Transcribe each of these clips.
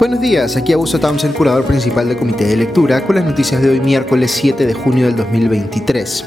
Buenos días, aquí Augusto Townsend, curador principal del Comité de Lectura, con las noticias de hoy miércoles 7 de junio del 2023.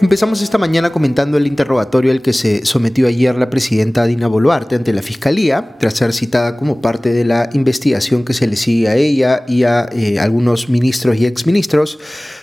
Empezamos esta mañana comentando el interrogatorio al que se sometió ayer la presidenta Dina Boluarte ante la Fiscalía, tras ser citada como parte de la investigación que se le sigue a ella y a eh, algunos ministros y exministros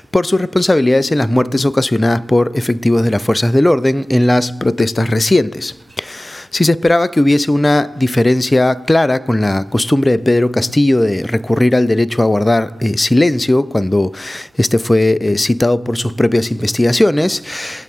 por sus responsabilidades en las muertes ocasionadas por efectivos de las fuerzas del orden en las protestas recientes. Si se esperaba que hubiese una diferencia clara con la costumbre de Pedro Castillo de recurrir al derecho a guardar eh, silencio cuando este fue eh, citado por sus propias investigaciones,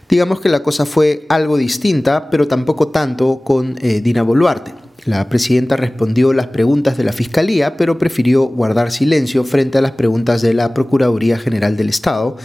digamos que la cosa fue algo distinta, pero tampoco tanto con eh, Dina Boluarte. La presidenta respondió las preguntas de la Fiscalía, pero prefirió guardar silencio frente a las preguntas de la Procuraduría General del Estado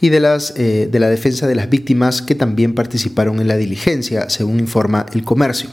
y de, las, eh, de la defensa de las víctimas que también participaron en la diligencia, según informa el comercio.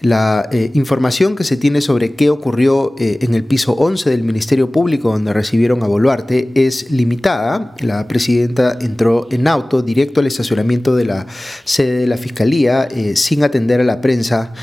La eh, información que se tiene sobre qué ocurrió eh, en el piso 11 del Ministerio Público donde recibieron a Boluarte es limitada. La presidenta entró en auto directo al estacionamiento de la sede de la Fiscalía sin atender a la prensa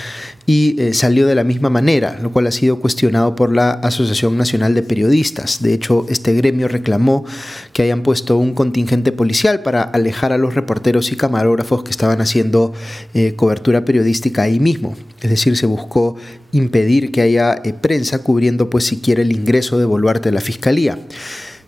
y eh, salió de la misma manera, lo cual ha sido cuestionado por la Asociación Nacional de Periodistas. De hecho, este gremio reclamó que hayan puesto un contingente policial para alejar a los reporteros y camarógrafos que estaban haciendo eh, cobertura periodística ahí mismo. Es decir, se buscó impedir que haya eh, prensa cubriendo pues siquiera el ingreso de Boluarte a la Fiscalía.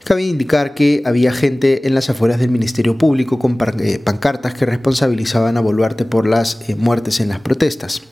Cabe indicar que había gente en las afueras del Ministerio Público con pancartas que responsabilizaban a Boluarte por las muertes en las protestas.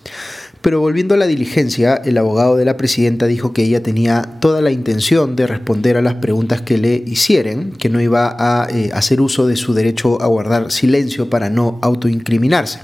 Pero volviendo a la diligencia, el abogado de la presidenta dijo que ella tenía toda la intención de responder a las preguntas que le hicieren, que no iba a eh, hacer uso de su derecho a guardar silencio para no autoincriminarse.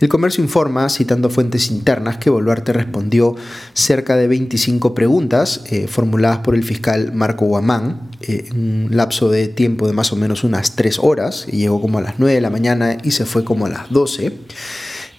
El comercio informa, citando fuentes internas, que Boluarte respondió cerca de 25 preguntas eh, formuladas por el fiscal Marco Guamán eh, en un lapso de tiempo de más o menos unas 3 horas, y llegó como a las 9 de la mañana y se fue como a las 12.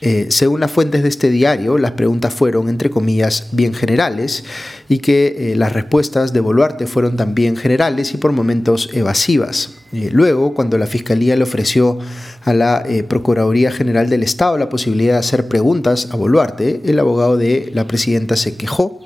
Eh, según las fuentes de este diario, las preguntas fueron, entre comillas, bien generales y que eh, las respuestas de Boluarte fueron también generales y por momentos evasivas. Eh, luego, cuando la Fiscalía le ofreció a la Procuraduría General del Estado la posibilidad de hacer preguntas a Boluarte, el abogado de la presidenta se quejó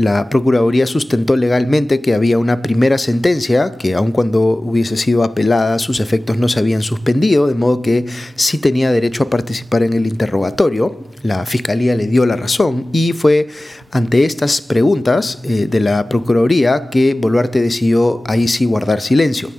la Procuraduría sustentó legalmente que había una primera sentencia, que aun cuando hubiese sido apelada, sus efectos no se habían suspendido, de modo que sí tenía derecho a participar en el interrogatorio. La Fiscalía le dio la razón y fue ante estas preguntas eh, de la Procuraduría que Boluarte decidió ahí sí guardar silencio.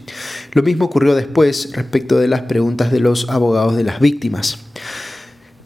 Lo mismo ocurrió después respecto de las preguntas de los abogados de las víctimas.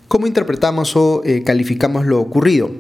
¿Cómo interpretamos o eh, calificamos lo ocurrido?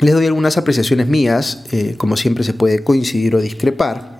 Les doy algunas apreciaciones mías, eh, como siempre se puede coincidir o discrepar,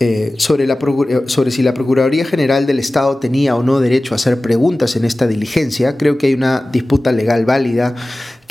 eh, sobre, la, eh, sobre si la Procuraduría General del Estado tenía o no derecho a hacer preguntas en esta diligencia. Creo que hay una disputa legal válida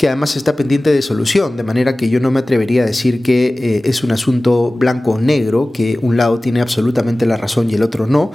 que además está pendiente de solución, de manera que yo no me atrevería a decir que eh, es un asunto blanco o negro, que un lado tiene absolutamente la razón y el otro no.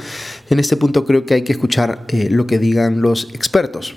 En este punto creo que hay que escuchar eh, lo que digan los expertos.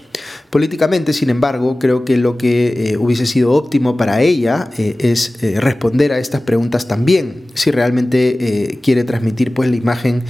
Políticamente, sin embargo, creo que lo que eh, hubiese sido óptimo para ella es responder a estas preguntas también, si realmente quiere transmitir pues la imagen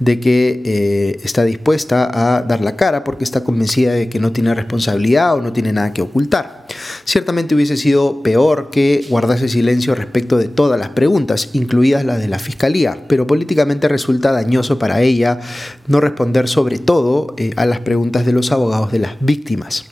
de que eh, está dispuesta a dar la cara porque está convencida de que no tiene responsabilidad o no tiene nada que ocultar. Ciertamente hubiese sido peor que guardase silencio respecto de todas las preguntas, incluidas las de la Fiscalía, pero políticamente resulta dañoso para ella no responder sobre todo eh, a las preguntas de los abogados de las víctimas.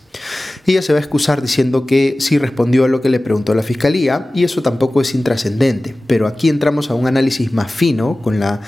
Ella se va a excusar diciendo que sí respondió a lo que le preguntó la fiscalía y eso tampoco es intrascendente, pero aquí entramos a un análisis más fino con la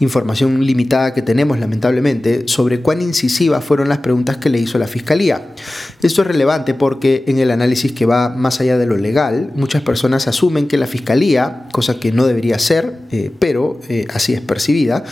información limitada que tenemos lamentablemente sobre cuán incisivas fueron las preguntas que le hizo la Fiscalía. Esto es relevante porque en el análisis que va más allá de lo legal, muchas personas asumen que la Fiscalía, cosa que no debería ser, eh, pero eh, así es percibida,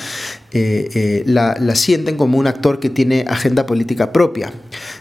eh, la, la sienten como un actor que tiene agenda política propia.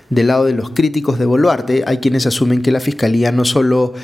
Del lado de los críticos de Boluarte, hay quienes asumen que la Fiscalía no solo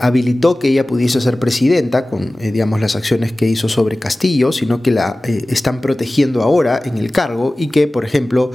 habilitó que ella pudiese ser presidenta con digamos, las acciones que hizo sobre Castillo, sino que la eh, están protegiendo ahora en el cargo y que, por ejemplo,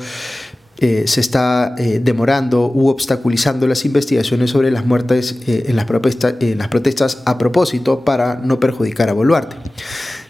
eh, se está eh, demorando u obstaculizando las investigaciones sobre las muertes en, las en las protestas a propósito para no perjudicar a Boluarte.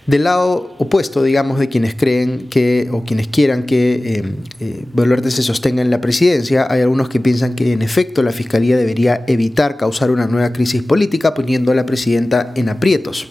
Del lado opuesto, digamos, de quienes creen que o quienes quieran que eh, eh, se sostenga en la presidencia, hay algunos que piensan que en efecto la Fiscalía debería evitar causar una nueva crisis política poniendo a la presidenta en aprietos.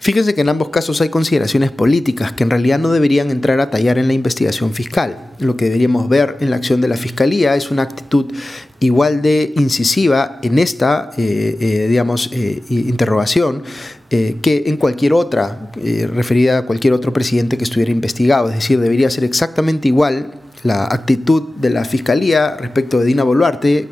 Fíjense que en ambos casos hay consideraciones políticas que en realidad no deberían entrar a tallar en la investigación fiscal. Lo que deberíamos ver en la acción de la Fiscalía es una actitud igual de incisiva en esta, eh, eh, digamos, interrogación que en cualquier otra, referida a cualquier otro presidente que estuviera investigado. Es decir, debería ser exactamente igual la actitud de la Fiscalía respecto de Dina Boluarte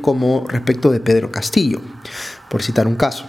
como respecto de Pedro Castillo, por citar un caso.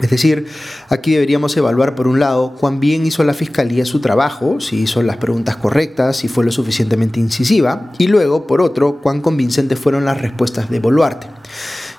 Es decir, aquí deberíamos evaluar por un lado cuán bien hizo la Fiscalía su trabajo, si hizo las preguntas correctas, si fue lo suficientemente incisiva, y luego, por otro, cuán convincentes fueron las respuestas de Boluarte.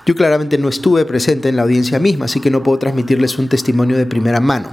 Yo claramente no estuve presente en la audiencia misma, así que no puedo transmitirles un testimonio de primera mano.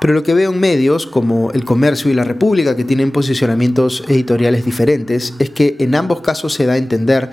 Pero lo que veo en medios como El Comercio y La República, que tienen posicionamientos editoriales diferentes, es que en ambos casos se da a entender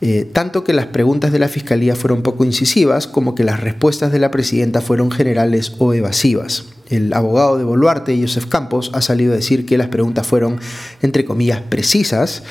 eh, tanto que las preguntas de la Fiscalía fueron poco incisivas como que las respuestas de la presidenta fueron generales o evasivas. El abogado de Boluarte, Joseph Campos, ha salido a decir que las preguntas fueron, entre comillas, precisas,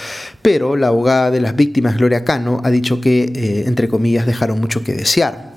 pero la abogada de las víctimas, Gloria Cano, ha dicho que, eh, entre comillas, dejaron mucho que desear.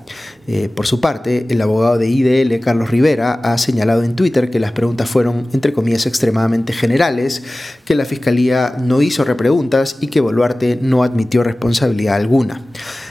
Eh, por su parte, el abogado de IDL, Carlos Rivera, ha señalado en Twitter que las preguntas fueron, entre comillas, extremadamente generales, que la Fiscalía no hizo repreguntas y que Boluarte no admitió responsabilidad alguna.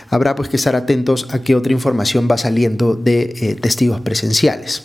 Habrá pues que estar atentos a qué otra información va saliendo de eh, testigos presenciales.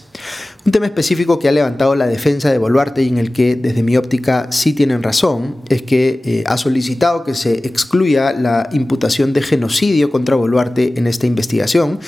Un tema específico que ha levantado la defensa de Boluarte y en el que desde mi óptica sí tienen razón es que eh, ha solicitado que se excluya la imputación de genocidio contra Boluarte en esta investigación.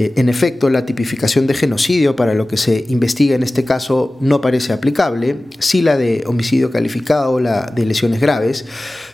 Eh, en efecto, la tipificación de genocidio para lo que se investiga en este caso no parece aplicable, sí la de homicidio calificado, la de lesiones graves,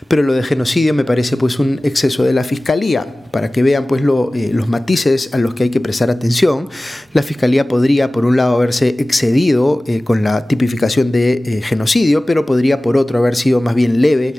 pero lo de genocidio me parece pues un exceso de la fiscalía. Para que vean pues eh, los matices a los que hay que prestar atención, la fiscalía podría por un lado haber excedido eh, con la tipificación de genocidio, pero podría por otro haber sido más bien leve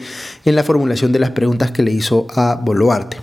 en la formulación de las preguntas que le hizo a Boluarte.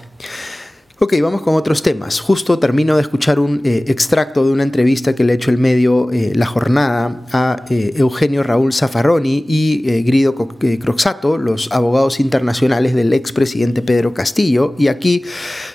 Ok, vamos con otros temas. Justo termino de escuchar un eh, extracto de una entrevista que le ha hecho el medio eh, La Jornada a eh, Eugenio Raúl Zaffaroni y Grido Croxato, los abogados internacionales del expresidente Pedro Castillo. Y aquí,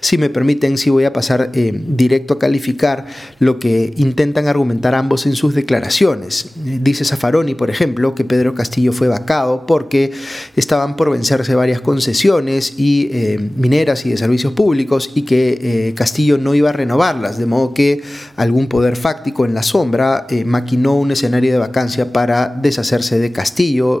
si me permiten, sí voy a pasar directo a calificar lo que intentan argumentar ambos en sus declaraciones. Dice Zaffaroni, por ejemplo, que Pedro Castillo fue vacado porque estaban por vencerse varias concesiones y mineras y de servicios públicos y que eh, Castillo no iba a renovarlas, de modo que algún poder fáctico en la sombra eh, maquinó un escenario de vacancia para deshacerse de Castillo,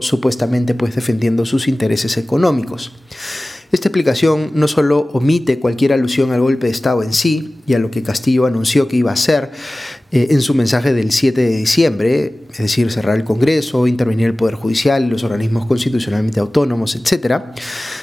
supuestamente pues defendiendo sus intereses económicos. Esta explicación no solo omite cualquier alusión al golpe de Estado en sí y a lo que Castillo anunció que iba a hacer, eh, en su mensaje del 7 de diciembre, es decir, cerrar el Congreso, intervenir el Poder Judicial los organismos constitucionalmente autónomos, etc.,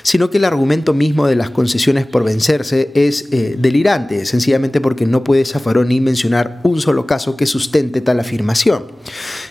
sino que el argumento mismo de las concesiones por vencerse es eh, delirante, sencillamente porque no puede Zaffaroni mencionar un solo caso que sustente tal afirmación.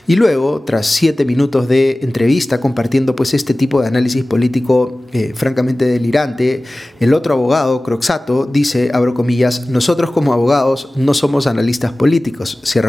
Y luego, tras siete minutos de entrevista compartiendo pues este tipo de análisis político eh, francamente delirante, el otro abogado, Croxato, dice, abro comillas, nosotros como abogados no somos analistas políticos,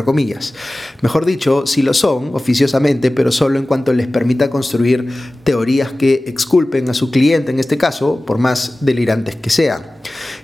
comillas. Mejor dicho, sí lo son, oficiosamente, pero solo en cuanto les permita construir teorías que exculpen a su cliente, en este caso, por más delirantes que sean.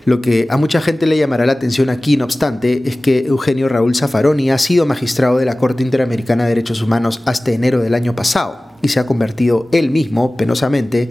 Lo que a mucha gente le llamará la atención aquí, no obstante, es que Eugenio Raúl Zaffaroni ha sido magistrado de la Corte Interamericana de Derechos Humanos hasta enero del año pasado y se ha convertido él mismo, penosamente,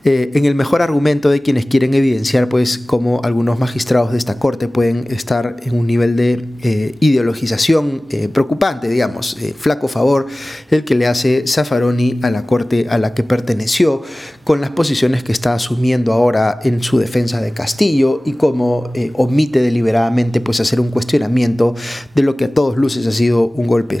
eh, en el mejor argumento de quienes quieren evidenciar pues cómo algunos magistrados de esta corte pueden estar en un nivel de eh, ideologización eh, preocupante, digamos, flaco favor el que le hace Zaffaroni a la corte a la que perteneció con las posiciones que está asumiendo ahora en su defensa de Castillo y cómo omite deliberadamente pues hacer un cuestionamiento de lo que a todos luces ha sido un golpe de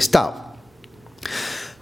Estado.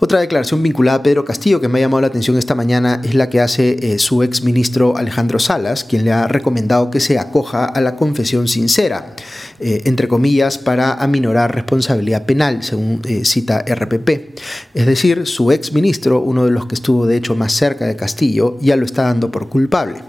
Otra declaración vinculada a Pedro Castillo que me ha llamado la atención esta mañana es la que hace eh, su ex ministro Alejandro Salas, quien le ha recomendado que se acoja a la confesión sincera, eh, entre comillas, para aminorar responsabilidad penal, según eh, cita RPP. Es decir, su ex ministro, uno de los que estuvo de hecho más cerca de Castillo, ya lo está dando por culpable.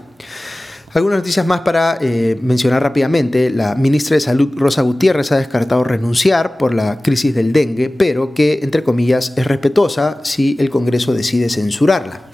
Algunas noticias más para eh, mencionar rápidamente. La ministra de Salud, Rosa Gutiérrez, ha descartado renunciar por la crisis del dengue, pero que, entre comillas, es respetuosa si el Congreso decide censurarla.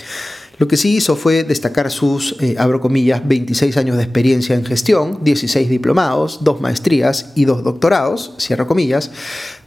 Lo que sí hizo fue destacar sus, eh, abro comillas, 26 años de experiencia en gestión, 16 diplomados, dos maestrías y dos doctorados, cierro comillas,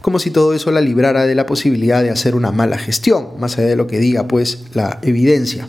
como si todo eso la librara de la posibilidad de hacer una mala gestión, más allá de lo que diga pues la evidencia.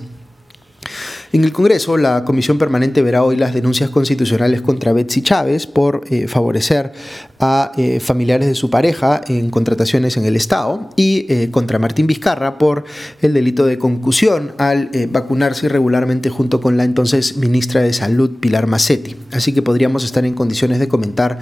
En el Congreso, la Comisión Permanente verá hoy las denuncias constitucionales contra Betsy Chávez por eh, favorecer a eh, familiares de su pareja en contrataciones en el Estado y eh, contra Martín Vizcarra por el delito de concusión al vacunarse irregularmente junto con la entonces ministra de Salud Pilar Massetti. Así que podríamos estar en condiciones de comentar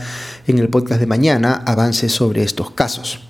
en el podcast de mañana avances sobre estos casos.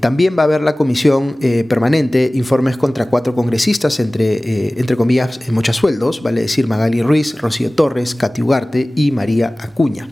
también va a haber la Comisión Permanente informes contra cuatro congresistas, entre, entre comillas, muchas vale decir Magali Ruiz, Rocío Torres, Katy Ugarte y María Acuña.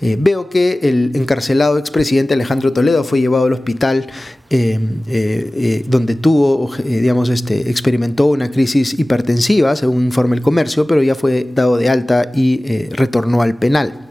Eh, veo que el encarcelado expresidente Alejandro Toledo fue llevado al hospital eh, eh, donde tuvo, digamos, este, experimentó una crisis hipertensiva, según informa el comercio, pero ya fue dado de alta y retornó al penal.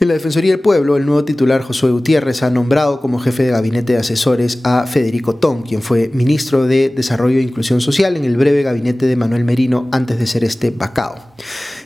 En la Defensoría del Pueblo, el nuevo titular Josué Gutiérrez ha nombrado como jefe de gabinete de asesores a Federico Tom, quien fue ministro de Desarrollo e Inclusión Social en el breve gabinete de Manuel Merino antes de ser este vacado.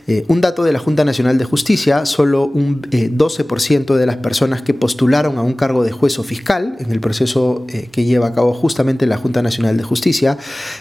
Eh, un dato de la Junta Nacional de Justicia, solo un 12% eh, de las personas que postularon a un cargo de juez o fiscal en el proceso eh, que lleva a cabo justamente la Junta Nacional de Justicia,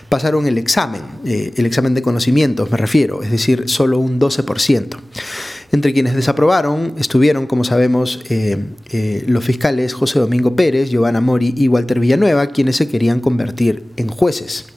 pasaron el examen, el examen de conocimientos me refiero, es decir, solo un 12%. Entre quienes desaprobaron estuvieron, como sabemos, eh, eh, los fiscales José Domingo Pérez, Giovanna Mori y Walter Villanueva, quienes se querían convertir en jueces.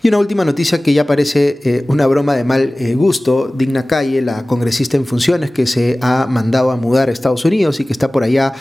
Y una última noticia que ya parece eh, una broma de mal gusto, Digna Calle, la congresista en funciones que se ha mandado a mudar a Estados Unidos y que está por allá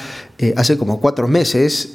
eh, hace como cuatro meses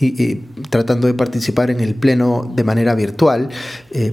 y, tratando de participar en el Pleno de manera virtual,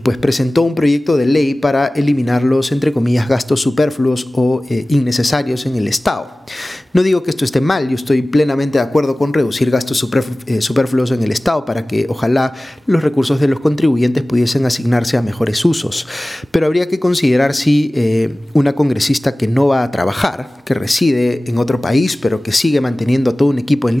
pues presentó un proyecto de ley para eliminar los, entre comillas, gastos superfluos o innecesarios en el Estado. No digo que esto esté mal, yo estoy plenamente de acuerdo con reducir gastos superfluos en el Estado para que ojalá los recursos de los contribuyentes pudiesen asignarse a mejores usos. Pero habría que considerar si eh, una congresista que no va a trabajar, que reside en otro país, pero que sigue manteniendo a todo un equipo en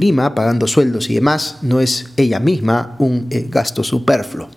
Lima, pagando sueldos y demás, no es ella misma un eh, gasto superfluo.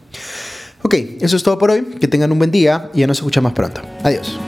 Ok, eso es todo por hoy. Que tengan un buen día y ya nos escuchamos pronto. Adiós.